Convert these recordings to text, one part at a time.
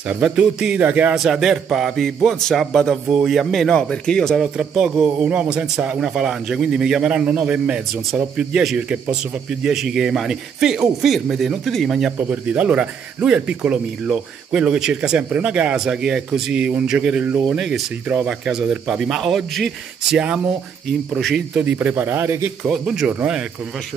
Salve a tutti da casa del Papi, buon sabato a voi, a me no perché io sarò tra poco un uomo senza una falange, quindi mi chiameranno nove e mezzo, non sarò più dieci perché posso fare più dieci che mani. Fe oh, fermete, non ti devi mangiare per dito. Allora, lui è il piccolo Millo, quello che cerca sempre una casa, che è così un giocherellone che si trova a casa del Papi, ma oggi siamo in procinto di preparare che cosa? Buongiorno, eh, ecco, mi faccio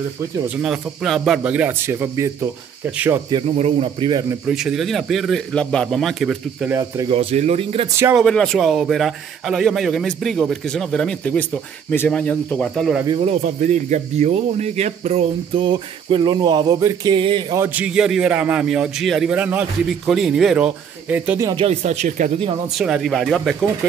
vedere pochettino, sono andato a fare pure la barba, grazie Fabietto Cacciotti, il numero uno a Priverno in provincia di Latina per la barba, ma anche per tutte le altre cose. E lo ringraziamo per la sua opera. Allora, io meglio che mi sbrigo perché sennò veramente questo mi si mangia tutto quanto. Allora, vi volevo far vedere il gabbione che è pronto, quello nuovo, perché oggi chi arriverà, mami? Oggi arriveranno altri piccolini, vero? E Todino già li sta cercando, Todino non sono arrivati. Vabbè, comunque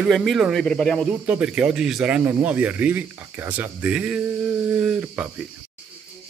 lui e Millo noi prepariamo tutto perché oggi ci saranno nuovi arrivi a casa del papi.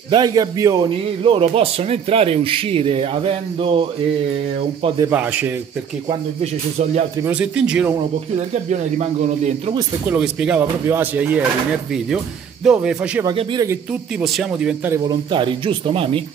Dai gabbioni loro possono entrare e uscire avendo eh, un po' di pace, perché quando invece ci sono gli altri pelosetti in giro uno può chiudere il gabbione e rimangono dentro. Questo è quello che spiegava proprio Asia ieri nel video, dove faceva capire che tutti possiamo diventare volontari, giusto mami?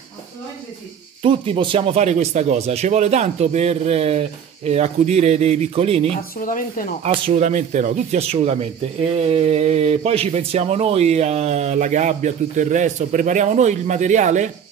Tutti possiamo fare questa cosa. Ci vuole tanto per eh, eh, accudire dei piccolini? Assolutamente no. Assolutamente no, tutti assolutamente. E poi ci pensiamo noi alla gabbia, a tutto il resto. Prepariamo noi il materiale?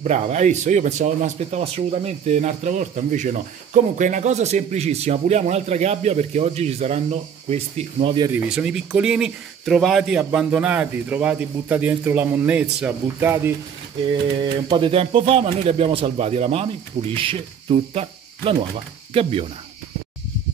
Brava, hai visto? Io pensavo, mi aspettavo assolutamente un'altra volta, invece no. Comunque è una cosa semplicissima, puliamo un'altra gabbia perché oggi ci saranno questi nuovi arrivi. Sono i piccolini trovati abbandonati, trovati buttati dentro la monnezza, buttati eh, un po' di tempo fa, ma noi li abbiamo salvati. La Mami pulisce tutta la nuova gabbiona.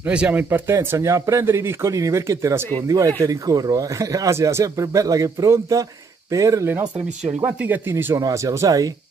Noi siamo in partenza, andiamo a prendere i piccolini, perché te nascondi? Guarda te rincorro. Eh? Asia, sempre bella che pronta per le nostre missioni. Quanti gattini sono, Asia, lo sai?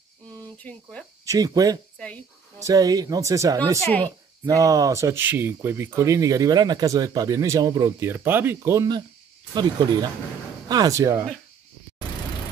Mm, cinque. Cinque? Sei. No. Sei? Non si sa, No, nessuno... sei. No, sono cinque piccolini che arriveranno a casa del papi e noi siamo pronti al papi con la piccolina. Asia!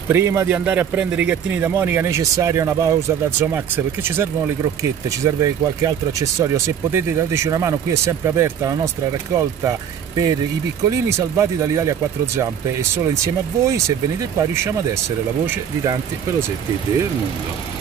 Prima di andare a prendere i gattini da Monica è necessaria una pausa da Zomax perché ci servono le crocchette, ci serve qualche altro accessorio. Se potete dateci una mano, qui è sempre aperta la nostra raccolta per i piccolini salvati dall'Italia a quattro zampe e solo insieme a voi, se venite qua, riusciamo ad essere la voce di tanti pelosetti del mondo.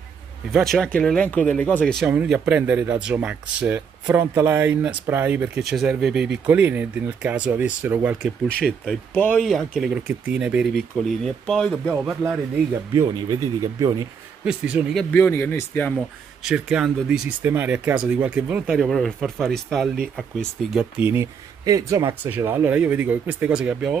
Vi faccio anche l'elenco delle cose che siamo venuti a prendere da Zomax. Frontline spray perché ci serve per i piccolini nel caso avessero qualche pulcetta e poi anche le crocchettine per i piccolini e poi dobbiamo parlare dei gabbioni, vedete i gabbioni? Questi sono i gabbioni che noi stiamo cercando di sistemare a casa di qualche volontario proprio per far fare i stalli a questi gattini e Zomax ce l'ha. Allora io vi dico che queste cose che abbiamo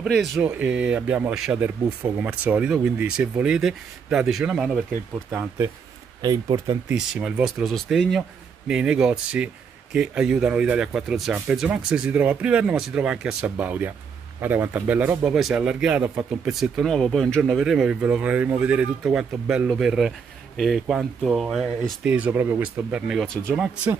preso e abbiamo lasciato il buffo come al solito, quindi se volete dateci una mano perché è importante è importantissimo il vostro sostegno nei negozi che aiutano l'Italia a quattro zampe. Zomax si trova a Priverno ma si trova anche a Sabaudia. Guarda quanta bella roba, poi si è allargato, ha fatto un pezzetto nuovo, poi un giorno verremo e ve lo faremo vedere tutto quanto bello per eh, quanto è esteso proprio questo bel negozio Zomax.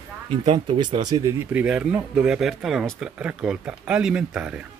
Intanto questa è la sede di Priverno dove è aperta la nostra raccolta alimentare.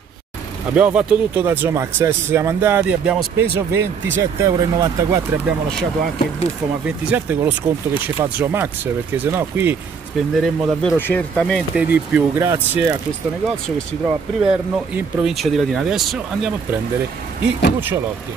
Abbiamo fatto tutto da Zomax, eh, siamo andati, abbiamo speso 27,94 euro abbiamo lasciato anche il buffo, ma 27 con lo sconto che ci fa Zomax, perché sennò qui spenderemmo davvero certamente di più, grazie a questo negozio che si trova a Priverno in provincia di Latina. Adesso andiamo a prendere i cucciolotti.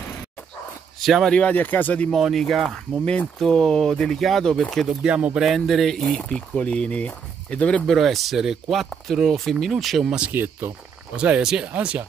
Siamo arrivati a casa di Monica, momento delicato perché dobbiamo prendere i piccolini e dovrebbero essere quattro femminucce e un maschietto. Lo sai, Asia? Asia?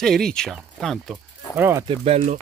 Sei riccia, tanto. Però guarda, è bello.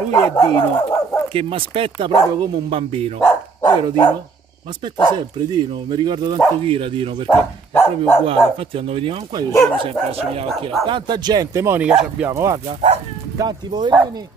Lui è Dino, che mi aspetta proprio come un bambino. Vero Dino? Mi aspetta sempre Dino, mi ricordo tanto Kira Dino perché è proprio uguale. Infatti quando venivamo qua io dicevo sempre assomigliava a Kira. Tanta gente, Monica, ci abbiamo, guarda. Tanti poverini.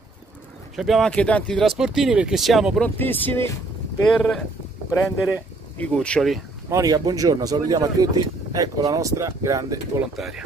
Ci abbiamo anche tanti trasportini perché siamo prontissimi per prendere i cuccioli. Monica, buongiorno, salutiamo a tutti. Ecco la nostra grande volontaria.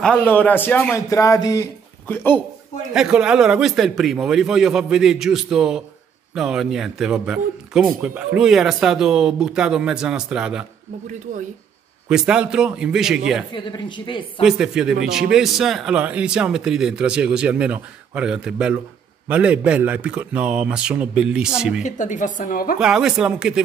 Allora, siamo entrati qui. Oh, eccolo. Allora, questo è il primo. Ve li voglio far vedere giusto. No, niente, vabbè. Comunque, lui era stato buttato in mezzo a una strada. Ma pure i tuoi? Quest'altro invece chi è? fio di principessa. Questo è Fio Madonna. Principessa. Allora, iniziamo a metterli dentro, sì, così almeno. Guarda quanto è bello. Ma lei è bella, è piccola. No, ma sono La bellissimi. mucchetta di Fossanova. Qua, questa è la mucchetta di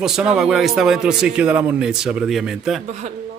Fossanova, quella che stava dentro il secchio della monnezza praticamente. eh. Bello.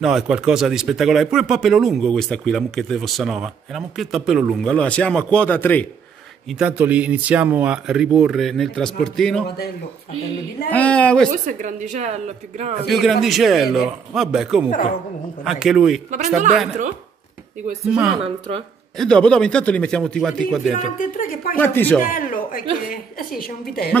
No, è qualcosa di spettacolare. Pure un po' a pelo lungo questa qui, la mucchetta di Fossanova. È una mucchetta a pelo lungo. Allora, siamo a quota 3. Intanto li iniziamo a riporre nel trasportino. Fratello, fratello di lei. Ah, questo Questo è grandicello, è più grande. è più grandicello. Vabbè, comunque, Però comunque, dai. anche lui Ma prendo l'altro? Di questo Ma- c'è un altro, eh. E dopo, dopo intanto li mettiamo tutti quanti qua dentro. avanti e tre che poi Quanti c'è so? un vitello. e che- Eh sì, c'è un vitello. Ma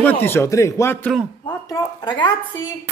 quanti so? 3, 4? Quattro. Ragazzi,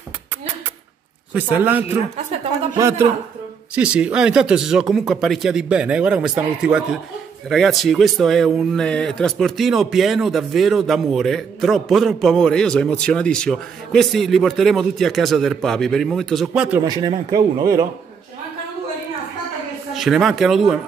Questo è l'altro. Aspetta, vado a prendere 4. l'altro. Sì, sì, ah, intanto si sono comunque apparecchiati bene, eh, guarda come stanno tutti quanti. Ragazzi, questo è un eh, trasportino pieno davvero d'amore, troppo troppo amore, io sono emozionatissimo. Questi li porteremo tutti a casa del papi, per il momento sono quattro, ma ce ne manca uno, vero? ce ne mancano due, Rina, aspetta che Ce ne mancano due.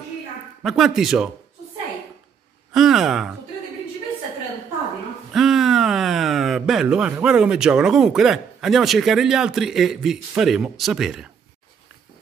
Ma quanti so? Sono sei. Ah, Sono tre di principessa e tre adottati, no? ah, bello, guarda, guarda come giocano. Comunque, dai, andiamo a cercare gli altri e vi faremo sapere.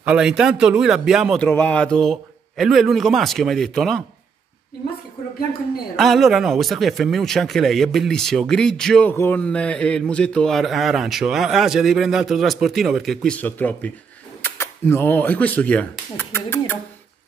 Allora, intanto lui l'abbiamo trovato, e lui è l'unico maschio, mi hai detto, no? Il maschio è quello bianco e nero. Ah, allora no, questa qui è femminuccia anche lei, è bellissimo, grigio con eh, il musetto ar- arancio. Ah, Asia, devi prendere altro trasportino perché qui sono troppi. No, e questo chi è? È il figlio di Miro.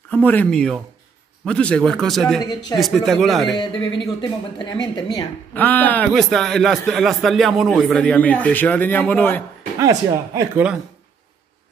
Amore mio, ma tu sei qualcosa di, di spettacolare. Deve, deve venire con te momentaneamente, è mia. Ah, questa la, la stalliamo noi praticamente, ce la teniamo Eccola. noi. Asia, eccola.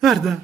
Guarda.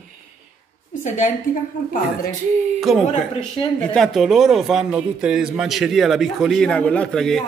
Questa è identica al padre. Ora a Comunque, prescindere. intanto loro fanno tutte le smancerie alla piccolina, quell'altra che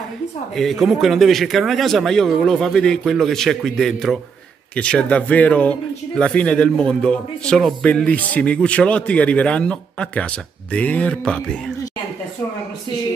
eh, comunque non deve cercare una casa, ma io volevo far vedere quello che c'è qui dentro, che c'è davvero la fine del mondo. Sono bellissimi i cucciolotti che arriveranno a casa del papi.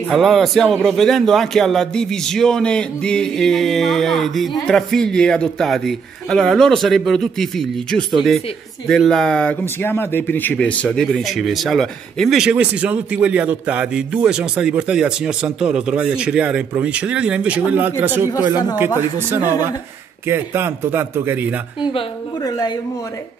Allora stiamo provvedendo anche alla divisione di, eh, di- tra figli e adottati. Allora loro sarebbero tutti i figli, giusto? De- sì, Della, come si chiama? Dei principessa, dei principessa. Allora, e invece questi sono tutti quelli adottati. Due sono stati portati dal signor Santoro, trovati a Ceriare in provincia di Latina, invece La quell'altra sotto è la mucchetta di Fossanova, che è tanto tanto carina. Bello. Pure lei, amore.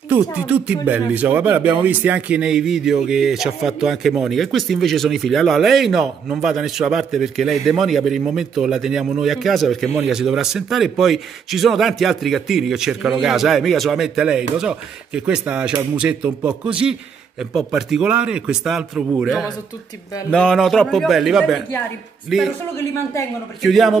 Tutti, tutti belli sono, vabbè l'abbiamo visti anche nei video che ci ha fatto anche Monica e questi invece sono i figli. Allora lei no, non va da nessuna parte perché lei è demonica, per il momento la teniamo noi a casa perché Monica si dovrà assentare e poi ci sono tanti altri gattini che cercano casa, eh, mica solamente lei, lo so, che questa ha il musetto un po' così, è un po' particolare e quest'altro pure. No, eh. ma sono tutti belli. No, no, troppo belli, vabbè. chiari. Li- Spero solo che li mantengono. perché chiudiamo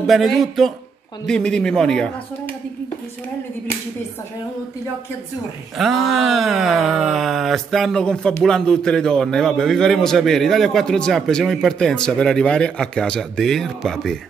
comunque- bene tutto. Dimmi, dimmi La Monica. sorella di, le sorelle di principessa c'erano tutti gli occhi azzurri. Ah, stanno confabulando tutte le donne. Vabbè, vi faremo sapere. Italia a quattro zampe, siamo in partenza per arrivare a casa del papi.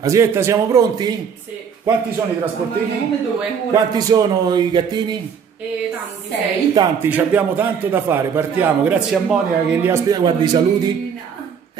Asietta, siamo pronti? Sì. Quanti sono i trasportini? Due. Quanti sono i gattini? E tanti. Sei. Tanti, ci abbiamo tanto da fare. Partiamo. Grazie a Monica che li ha spiegato. Guardi i saluti.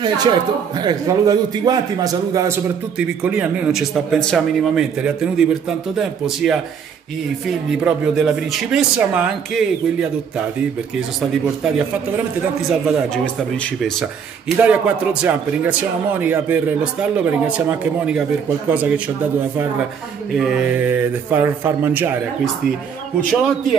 Eh, certo, eh, saluta tutti quanti, ma saluta soprattutto i piccolini, a noi non ci sta a pensare minimamente, li ha tenuti per tanto tempo, sia i figli proprio della principessa, ma anche quelli adottati, perché sono stati portati, ha fatto veramente tanti salvataggi questa principessa. Italia a quattro zampe, ringraziamo Monica per lo stallo, ma ringraziamo anche Monica per qualcosa che ci ha dato da far, eh, da far, far mangiare a questi cucciolotti. E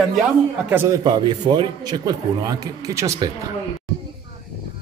andiamo a casa del papi e fuori. C'è qualcuno anche che ci aspetta.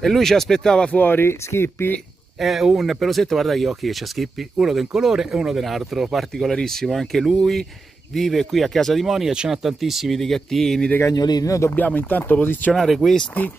E lui ci aspettava fuori, Schippi è un pelosetto, guarda gli occhi che c'ha Schippi, uno di un colore e uno di un altro, particolarissimo, anche lui vive qui a casa di Monica, ce n'ha tantissimi dei gattini, dei cagnolini, noi dobbiamo intanto posizionare questi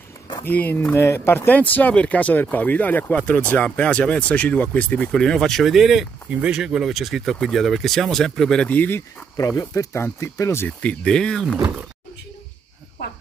in eh, partenza per casa del Papi, Italia a quattro zampe, Asia pensaci tu a questi piccolini, io faccio vedere invece quello che c'è scritto qui dietro, perché siamo sempre operativi proprio per tanti pelosetti del mondo.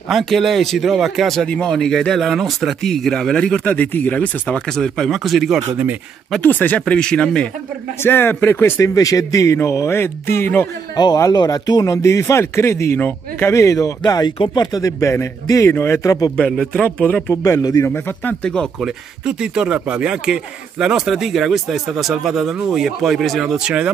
Anche lei si trova a casa di Monica ed è la nostra tigra, ve la ricordate Tigra? Questa stava a casa del paio, manco si ricorda di me, ma tu stai sempre vicino a me, sempre questo invece è Dino, è Dino, oh allora tu non devi fare il cretino, capito? Dai, comportate bene, Dino è troppo bello, è troppo troppo bello Dino, mi fa tante coccole, tutti intorno al papi, anche la nostra tigra, questa è stata salvata da noi e poi presa in adozione da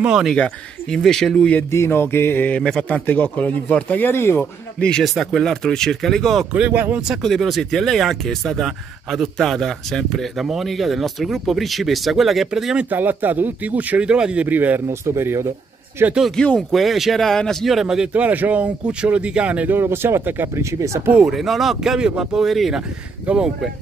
Monica, invece lui è Dino che eh, mi fa tante coccole ogni volta che arrivo, lì c'è sta quell'altro che cerca le coccole, un sacco di pelosetti e lei anche è stata adottata sempre da Monica del nostro gruppo principessa, quella che praticamente ha allattato tutti i cuccioli trovati di Priverno sto periodo. Cioè, tu- chiunque, c'era una signora che mi ha detto, guarda, c'ho un cucciolo di cane, dove lo possiamo attaccare principessa? Pure, no, no, capito, ma poverina. Comunque,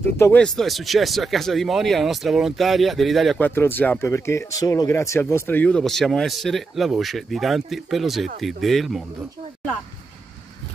tutto questo è successo a casa di Monica, la nostra volontaria dell'Italia a quattro zampe, perché solo grazie al vostro aiuto possiamo essere la voce di tanti pelosetti del mondo.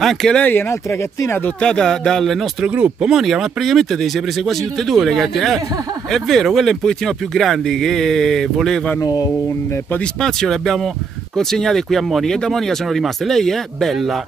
Anche lei è un'altra gattina adottata dal nostro gruppo. Monica, ma praticamente te le sei prese quasi tutte e due le gattine. Eh, è vero, quelle un pochettino più grandi che volevano un po' di spazio le abbiamo consegnate qui a Monica e da Monica sono rimaste. Lei è bella,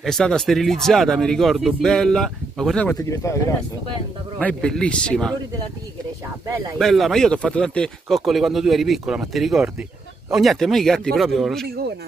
è stata sterilizzata, mi ricordo, bella. Ma guardate quanto è diventata grande. stupenda proprio. Ma è bellissima. I colori della tigre, c'ha, bella è. Bella, ma io ti ho fatto tante coccole quando tu eri piccola, ma ti ricordi? Oh niente, ma i gatti proprio.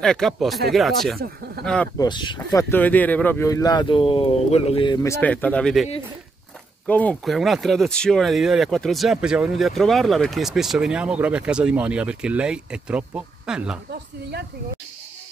Ecco, a posto, A grazie. posto. A posto. Ha fatto vedere proprio il lato, quello che mi spetta da vedere. Comunque, un'altra adozione di Italia a quattro zampe, siamo venuti a trovarla perché spesso veniamo proprio a casa di Monica perché lei è troppo bella.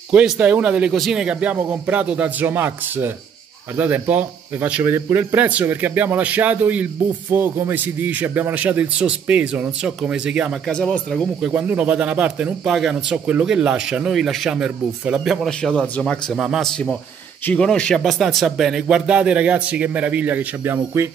Questa è una delle cosine che abbiamo comprato da Zomax. Guardate un po', vi faccio vedere pure il prezzo perché abbiamo lasciato il buffo, come si dice, abbiamo lasciato il sospeso, non so come si chiama a casa vostra, comunque quando uno va da una parte e non paga, non so quello che lascia, noi lasciamo il buffo, l'abbiamo lasciato da Zomax, ma Massimo ci conosce abbastanza bene. Guardate ragazzi che meraviglia che abbiamo qui,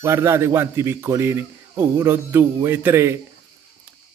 guardate quanti piccolini, uno, due, tre,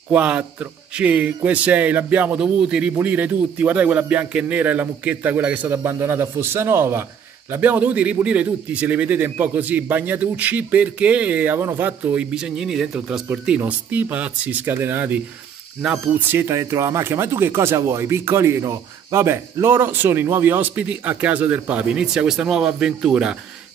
4, 5, 6, l'abbiamo dovuti ripulire tutti, guardate quella bianca e nera è la mucchetta, quella che è stata abbandonata a Fossanova, l'abbiamo dovuti ripulire tutti, se le vedete un po' così bagnatucci, perché avevano fatto i bisognini dentro il trasportino, sti pazzi scatenati, una puzzetta dentro la macchina, ma tu che cosa vuoi, piccolino? Vabbè, loro sono i nuovi ospiti a casa del papi, inizia questa nuova avventura.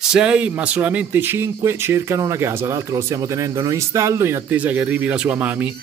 6 ma solamente 5 cercano una casa, l'altro lo stiamo tenendo noi in stallo in attesa che arrivi la sua mami.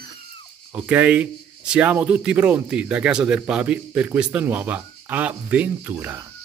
Ok? Siamo tutti pronti da casa del papi per questa nuova avventura.